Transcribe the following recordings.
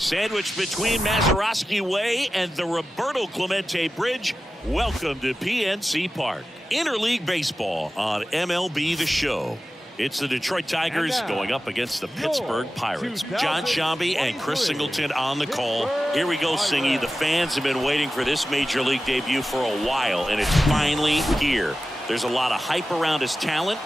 Sandwiched between Mazeroski Way and the Roberto Clemente Bridge, welcome to PNC Park. Interleague Baseball on MLB The Show. It's the Detroit Tigers going up against the Pittsburgh Pirates. John Sciambi and Chris Singleton on the call. Here we go, Singy. The fans have been waiting for this major league debut for a while, and it's finally here. There's a lot of hype around his talent,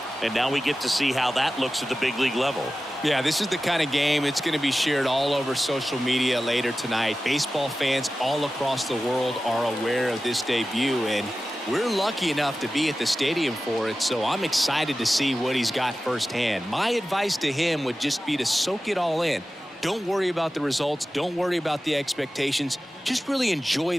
and now we get to see how that looks at the big league level. Yeah, this is the kind of game it's going to be shared all over social media later tonight. Baseball fans all across the world are aware of this debut, and we're lucky enough to be at the stadium for it, so I'm excited to see what he's got firsthand. My advice to him would just be to soak it all in. Don't worry about the results. Don't worry about the expectations. Just really enjoy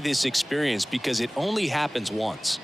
this experience because it only happens once.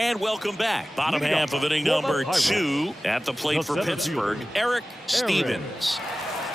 And welcome back. Bottom half of inning number two at the plate for Pittsburgh. Eric Stevens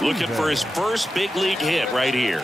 looking for his first big league hit right here.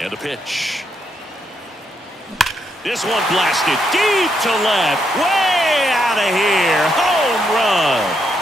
And a pitch. This one blasted deep to left. Way out of here. Home run.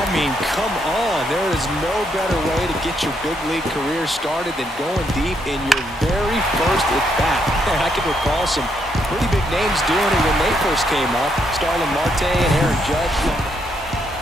I mean, come on. There is no better way to get your big league career started than going deep in your very first at bat. I can recall some pretty big names doing it when they first came up. Starling Marte and Aaron Judge.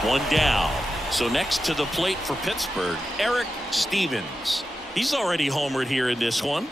One down. So next to the plate for Pittsburgh, Eric Stevens. He's already homered here in this one.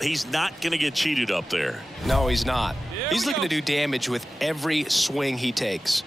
He's not going to get cheated up there. No, he's not. He's looking to do damage with every swing he takes.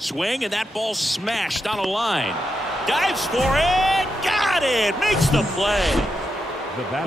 Swing and that ball smashed on a line. Dives for it. Got it. Makes the play.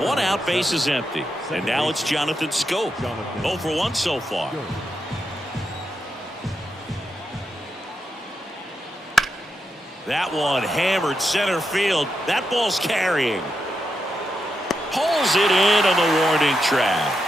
One out, base is empty. And now it's Jonathan Schoop. 0 for 1 so far. That one hammered center field. That ball's carrying. Pulls it in on the warning track.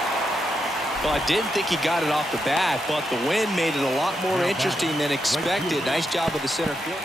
Well, I didn't think he got it off the bat, but the wind made it a lot more interesting than expected. Nice job with the center field.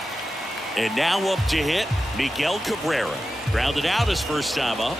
And now up to hit Miguel Cabrera. Grounded out his first time up.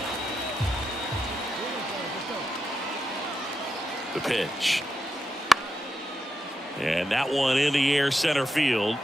The pitch. And that one in the air center field.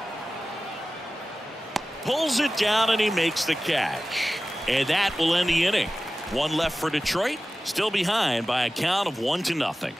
Pulls it down and he makes the catch. And that will end the inning. One left for Detroit. Still behind by a count of one to nothing.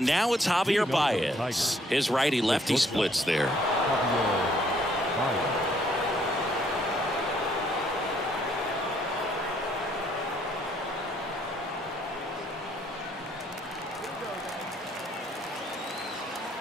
Now it's Javier Baez. His righty lefty splits there.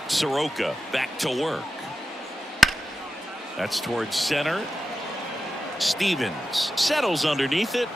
Soroka back to work. That's towards center. Stevens settles underneath it.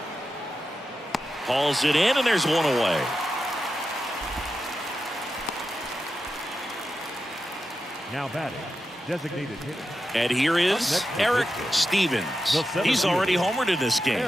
Hauls it in and there's one away. Now batting, designated hitter. And here is Eric Stevens. He's already homered in this game.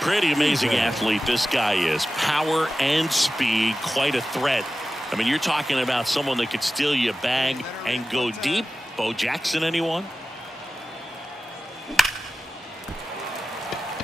Pretty amazing athlete this guy is. Power and speed, quite a threat. I mean, you're talking about someone that could steal your bag and go deep. Bo Jackson, anyone?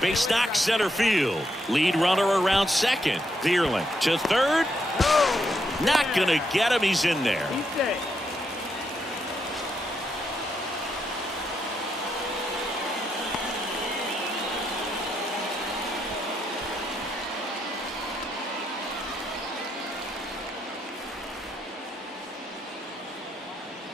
Base knock center field. Lead runner around second. Vierling to third. Not going to get him. He's in there.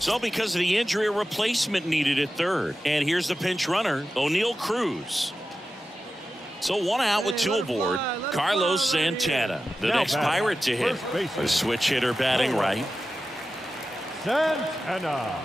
So because of the injury, a replacement needed at third. And here's the pinch runner, Oneil Cruz. So one out with two aboard. Carlos Santana, the next Pirate to hit. A switch hitter batting right. Santana.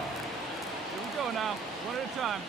Here we go now. One at a time.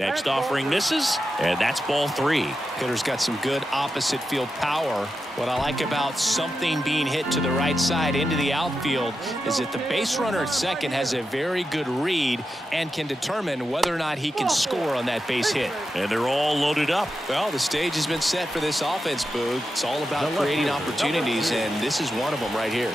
Next offering misses, and that's ball three. Hitter's got some good opposite field power. What I like about something being hit to the right side into the outfield is that the base runner at second has a very good read and can determine whether or not he can score on that base hit. And they're all loaded up. Well, the stage has been set for this offense, Boog. It's all about creating opportunities, and this is one of them right here.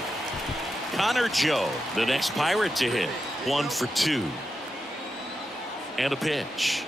Connor Joe, the next Pirate to hit. One for two. And a pitch.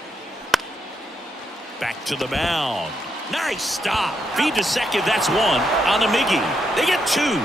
Back to the mound. Nice stop. Feed to second. That's one on a Miggy. They get two.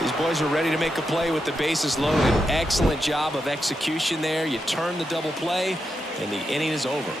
These boys are ready to make a play with the bases loaded. Excellent job of execution there. You turn the double play, and the inning is over.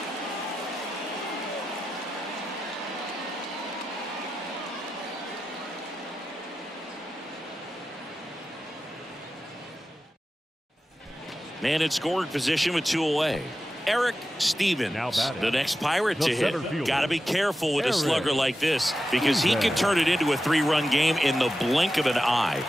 Man in scoring position with two away. Eric Stevens, the next Pirate The to hit. Got to be careful with a slugger like this because he can turn it into a three-run game in the blink of an eye.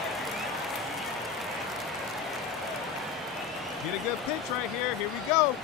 Get a good pitch right here. Here we go.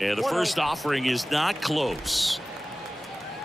And the first offering is not close.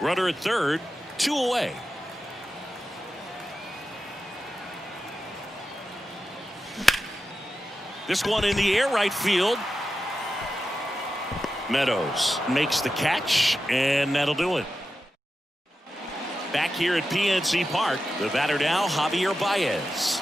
Runner at third, two away. This one in the air right field. Meadows makes the catch, and that'll do it. Back here at PNC Park, the batter now, Javier Baez.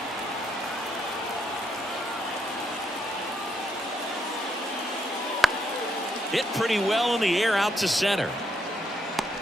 Hit pretty well in the air out to center.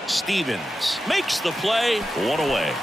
Stevens makes the play, one away.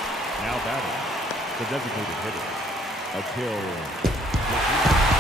Now batting. The designated hitter. Akil.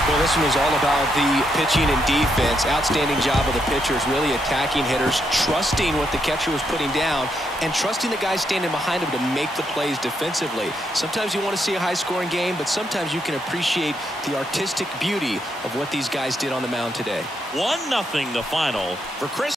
Well, this one was all about the pitching and defense. Outstanding job of the pitchers, really attacking hitters, trusting what the catcher was putting down, and trusting the guys standing behind him to make the plays defensively. Sometimes you want to see a high-scoring game, but sometimes you can appreciate the artistic beauty of what these guys did on the mound today. One nothing the final for Chris.